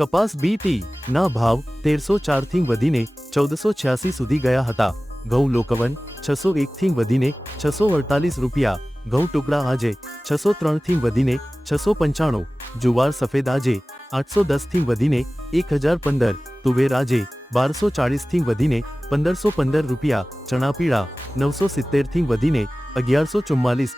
કપાસ બીટી ના ભાવ તેરસો ચારથી વધીને ચૌદસો છ્યાસી સુધી ગયા હતા. ઘઉં લોકવન છસો એક થી વધીને છસો અડતાલીસ રૂપિયા. ઘઉં ટુકડા આજે છસો ત્રણથી વધીને છસો પંચાણું. જુવાર સફેદ આજે આઠસો દસથી વધીને એક હજાર પંદર. તુવેર આજે બારસો ચાળીસથી વધીને પંદરસો પંદર રૂપિયા. ચણા પીળા નવસો સિત્તેરથી વધીને અગિયારસો ચુમ્માલીસ.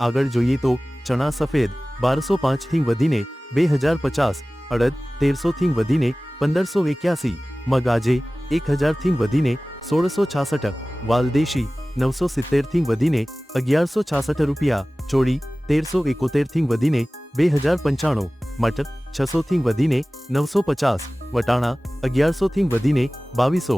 આગળ જોઈએ તો ચણા સફેદ બારસો પાંચથી વધીને બે હજાર પચાસ. અડદ તેરસો થી વધીને પંદરસો એક્યાસી મગ આજે એક હજારથી વધીને સોળસો છાસઠ વાલદેશી નવસો સિત્તેરથી વધીને અગિયારસો છાસઠ રૂપિયા ચોળી તેરસો એકોતેરથી વધીને બે હજાર પંચાણું મટર છસો થી વધીને નવસો પચાસ વટાણા અગિયારસો થી વધીને બાવીસો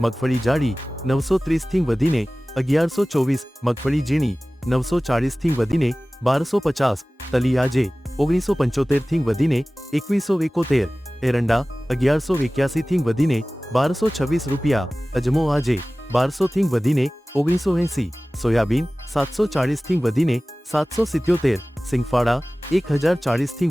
મગફળી જાડી નવસો ત્રીસથી વધીને અગિયારસો ચોવીસ મગફળી ઝીણી નવસો ચાળીસથી વધીને બારસો પચાસ તલી આજે ઓગણીસો પંચોતેરથી વધીને એકવીસો એકોતેર એરંડા અગિયારસો એક્યાસી થી વધીને બારસો છવ્વીસ રૂપિયા, અજમો આજે બારસો થી વધીને ઓગણીસો એંસી, સોયાબીન સાતસો ચાળીસથી વધીને સાતસો સિત્યોતેર સિંગફાળા એક હજાર ચાળીસથી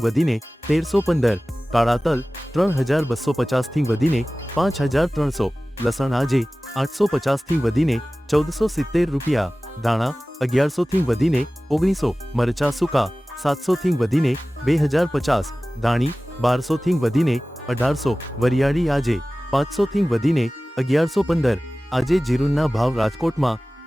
વધીને તેરસો પંદર, કાળા તલ ત્રણ હજાર બસો પચાસથી વધીને પાંચ હજાર ત્રણસો, લસણ આજે આઠસો પચાસથી વધીને ચૌદસો સિત્તેર રૂપિયા, ધાણા અગિયારસો થી વધીને ઓગણીસો, મરચા સૂકા સાતસો થી વધીને બે હજાર પચાસ, ધાણી બારસો થી વધીને અઢારસો, વરિયાળી આજે પાંચસો થી વધીને અગિયારસો પંદર, આજે જીરુનના ભાવ રાજકોટમાં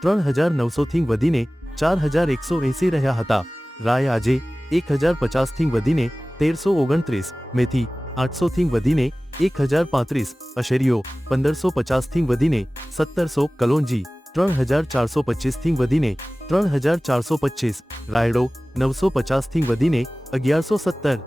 ત્રણ હજાર નવસો થી વધીને ચાર હજાર એકસો એંસી રહ્યા હતા. રાય આજે એક હજાર પચાસથી વધીને તેરસો ઓગણત્રીસ, મેથી આઠસો થી વધીને એક હજાર પાંત્રીસ, અશેરીઓ પંદરસો પચાસથી વધીને સત્તરસો, કલોંજી ત્રણ હજાર ચારસો પચીસથી વધીને ત્રણ હજાર ચારસો પચીસ, રાયડો નવસો પચાસથી વધીને અગિયારસો સત્તર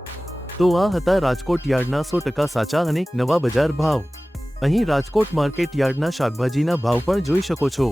તો આ હતા રાજકોટ યાર્ડના સો ટકા સાચા અને નવા બજાર ભાવ. અહીં રાજકોટ માર્કેટ યાર્ડના શાકભાજીના ભાવ પણ જોઈ શકો છો.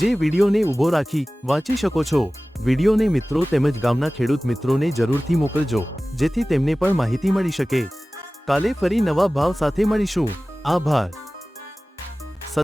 જે વિડીયોને ઊભો રાખી વાંચી શકો છો. વિડીયોને મિત્રો તેમજ ગામના ખેડૂત મિત્રોને જરૂરથી મોકલજો, જેથી તેમને પણ માહિતી મળી શકે. કાલે ફરી નવા ભાવ સાથે મળીશું. આભાર.